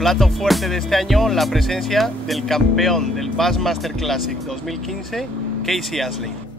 plato fuerte de este año, la presencia del campeón del Bassmaster Classic 2015, Casey Asley.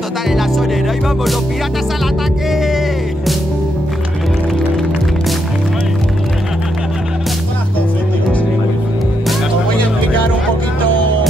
Total en la sonera. ¡Ahí vamos, los piratas al ataque! Os voy a explicar un poquito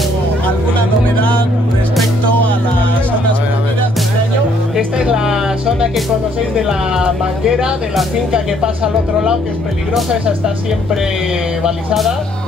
alguna novedad respecto a las zonas prohibidas de este año. Esta es la zona que conocéis de la manguera, de la finca que pasa al otro lado, que es peligrosa, esa está siempre balizada.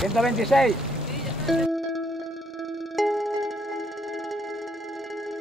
126.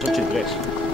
8 y 3.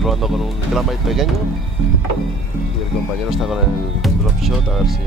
Probando con un Gramite pequeño y el compañero está con el drop shot a ver si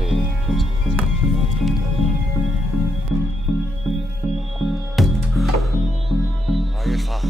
Ahí está,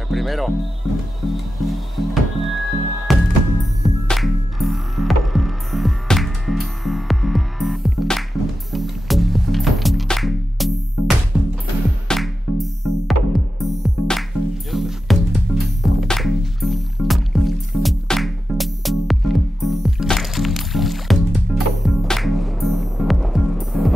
el primero.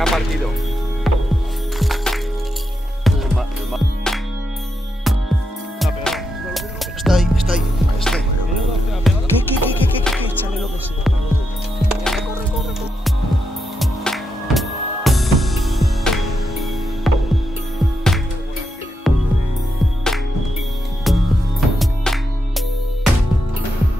ha partido.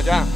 vamos ya.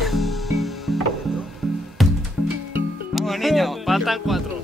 Vamos niños. Faltan cuatro.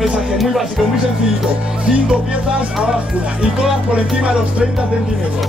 Pesaje, muy básico, muy sencillito. Cinco piezas a la báscula y todas por encima de los 30 centímetros.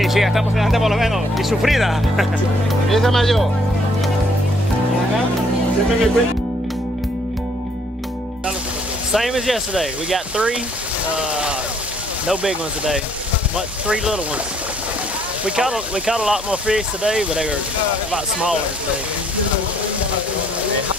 Y sí, estamos delante por lo menos. Y sufrida. Pieza mayor. Siempre me cuento. Same as yesterday. We got three. Uh, no big ones today. But three little ones. We caught a, we caught a lot more fish today, but they were a lot smaller today.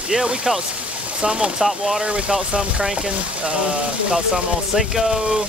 Yeah, we caught some on top water. We caught some cranking. Uh, caught some on Cinco.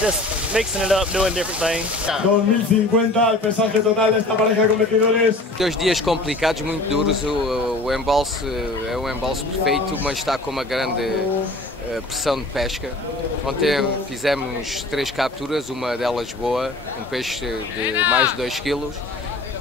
Just mixing it up, doing different things. 2050, el pesaje total de esta pareja de competidores. Dois dias complicados, muito duros. O, o embalse é um embalse perfeito, mas está com uma grande eh, pressão de pesca. Ontem fizemos três capturas, uma delas boa, um peixe de mais de 2 kg.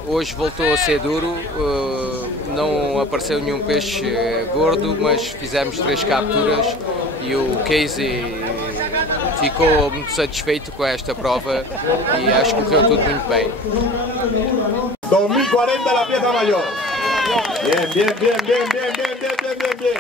Hoje voltou a ser duro, eh, não apareceu nenhum peixe eh, gordo, mas fizemos três capturas e o Casey ficou muito satisfeito com esta prova e acho que correu tudo muito bem. 2040 la pieza mayor. Bien, bien, bien, bien, bien, bien, bien, bien, bien, bien.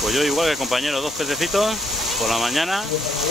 Pues yo igual que compañero, dos pececitos por la mañana,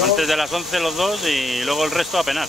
antes de las 11 los dos y luego el resto a penar.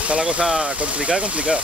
Está la cosa complicada, complicada.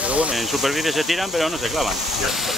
Pero bueno, en superficie se tiran pero no se clavan.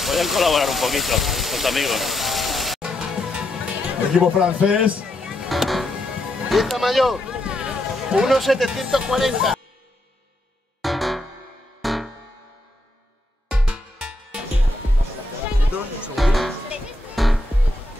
Pueden colaborar un poquito, los amigos. Equipo francés. Pieza mayor. 1,740.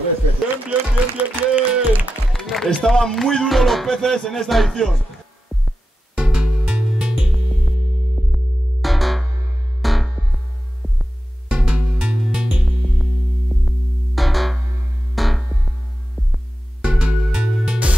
Bien, bien, bien, bien, bien. Estaban muy duros los peces en esta edición.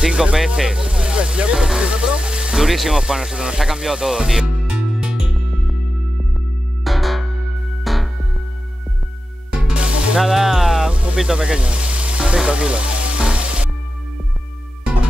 Cinco peces. Durísimos para nosotros, nos ha cambiado todo, tío. Nada, un pito pequeño. 5 kilos.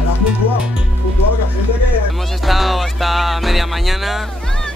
Era puntuado, puntuado que hay gente que Hemos estado hasta media mañana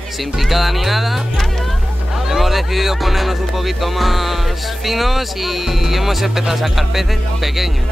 sin picada ni nada. Hemos decidido ponernos un poquito más finos y hemos empezado a sacar peces pequeños.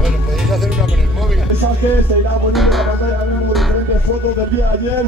Bueno, podéis hacer una con el móvil. el pesaje se irá poniendo en la pantalla. Veremos diferentes fotos del día de ayer.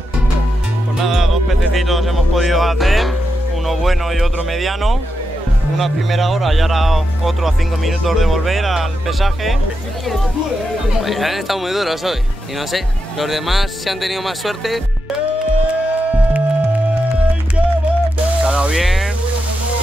Pues nada, dos pececitos hemos podido hacer, uno bueno y otro mediano. Uno a primera hora y ahora otro a cinco minutos de volver al pesaje. Pues han estado muy duros hoy y no sé, los demás se han tenido más suerte. Se ha dado bien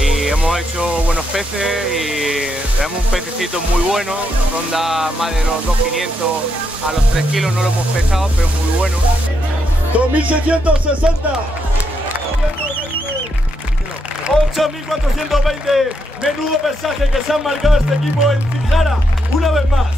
y hemos hecho buenos peces y tenemos un pececito muy bueno, ronda más de los 2.500 a los 3 kilos, no lo hemos pesado, pero muy bueno. 2660. 8420. Menudo pesaje que se han marcado este equipo en Cijara. Una vez más.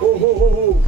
Uh.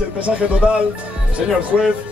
El pesaje total, señor juez.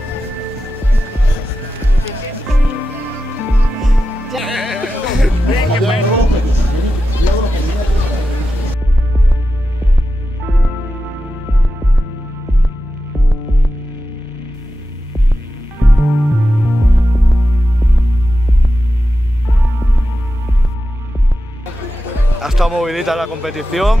Movidita la competición.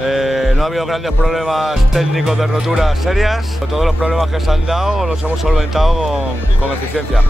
Eh, no ha habido grandes problemas técnicos de roturas serias. Todos los problemas que se han dado los hemos solventado con, con eficiencia.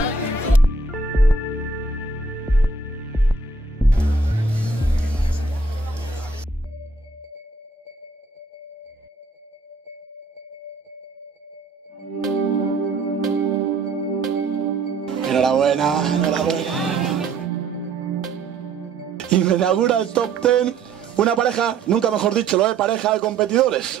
El top 10 una pareja, nunca mejor dicho, lo de pareja de competidores.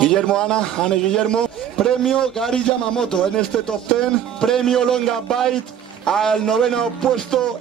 Guillermo Ana, Ana y Guillermo. Premio Gary Yamamoto en este top 10. Premio Longa Bite al noveno puesto.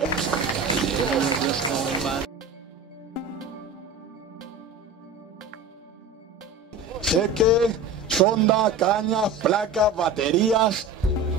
Cheque, sonda, cañas, placas, baterías.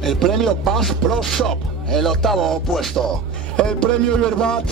El premio Bass Pro Shop, el octavo puesto. El premio Iberbat,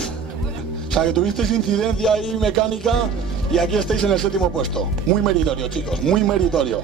o sea que tuvisteis incidencia ahí mecánica y aquí estáis en el séptimo puesto. Muy meritorio, chicos, muy meritorio.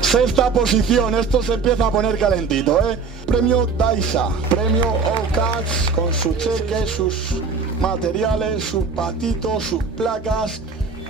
Sexta posición, esto se empieza a poner calentito, ¿eh? Premio Daisa, premio Cats con su cheque, sus materiales, sus patitos, sus placas.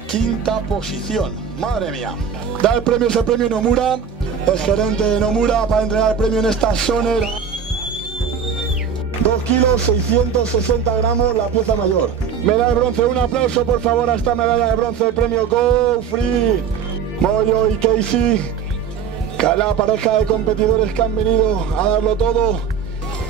Quinta posición, madre mía. Da el premio, ese premio Nomura, el gerente de Nomura para entregar el premio en esta Soner. 2 kilos 660 gramos la pieza mayor. Medalla de bronce, un aplauso por favor a esta medalla de bronce premio Go Free. Moyo y Casey, la pareja de competidores que han venido a darlo todo.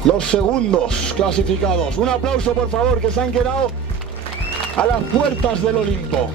Los segundos clasificados. Un aplauso por favor que se han quedado a las puertas del Olimpo.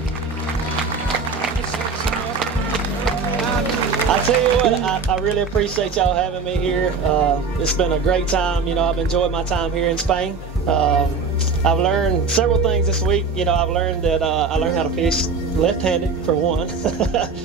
I tell you what, I, I really appreciate y'all having me here. Uh, it's been a great time. You know, I've enjoyed my time here in Spain. Um, I've learned several things this week. You know, I've learned that uh, I learned how to fish left-handed for one.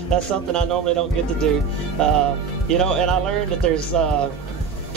That's something I normally don't get to do. Uh, you know, and I learned that there's uh,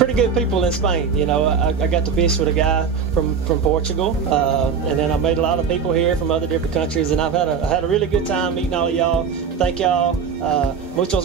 pretty good people in Spain. You know, I, I got to fish with a guy from from Portugal, uh, and then I made a lot of people here from other different countries, and I've had a I had a really good time meeting all of y'all. Thank y'all. Uh,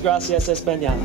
gracias, Español.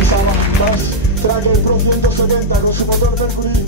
Esa más Tracker Pro 170 con su motor Mercury.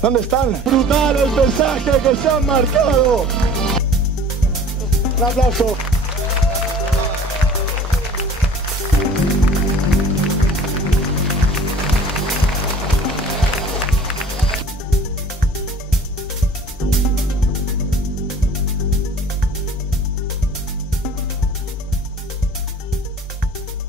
¿Dónde están? Brutal el mensaje que se han marcado. Un aplauso.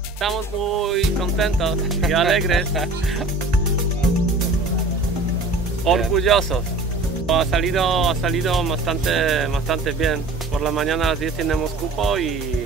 Estamos muy contentos y alegres. Orgullosos. Ha salido, ha salido bastante, bastante bien. Por la mañana a las 10 tenemos cupo y,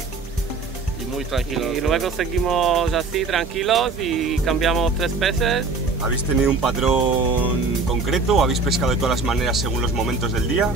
y muy tranquilo. Y luego seguimos así tranquilos y cambiamos tres peces. ¿Habéis tenido un patrón concreto o habéis pescado de todas las maneras según los momentos del día?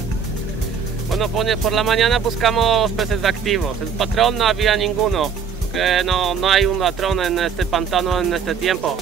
Bueno, pone- por la mañana buscamos peces activos. El patrón no había ninguno, porque no, no hay un patrón en este pantano en este tiempo.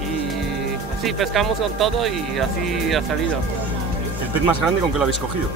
Y así pescamos con todo y así ha salido. ¿El pez más grande con que lo habéis cogido?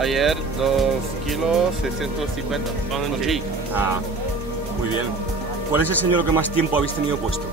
Ayer 2 kilos 650 con un jig. Ah, muy bien. ¿Cuál es el señor que más tiempo habéis tenido puesto?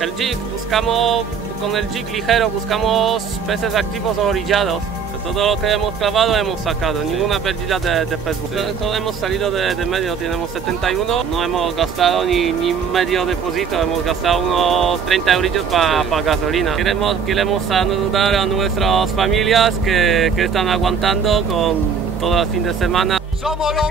El jig, buscamos, con el jig ligero buscamos peces activos o orillados. Todo lo que hemos clavado hemos sacado, ninguna pérdida de, de pez. Todo hemos salido de, de medio, tenemos 71, no hemos gastado ni, ni medio depósito, hemos gastado unos 30 eurillos para gasolina. Queremos, queremos saludar a nuestras familias que, que están aguantando con todo el fin de semana. ¡Somos los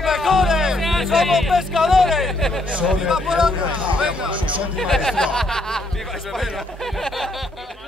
mejores! ¡Somos pescadores! ¡Viva Polonia! ¡Venga!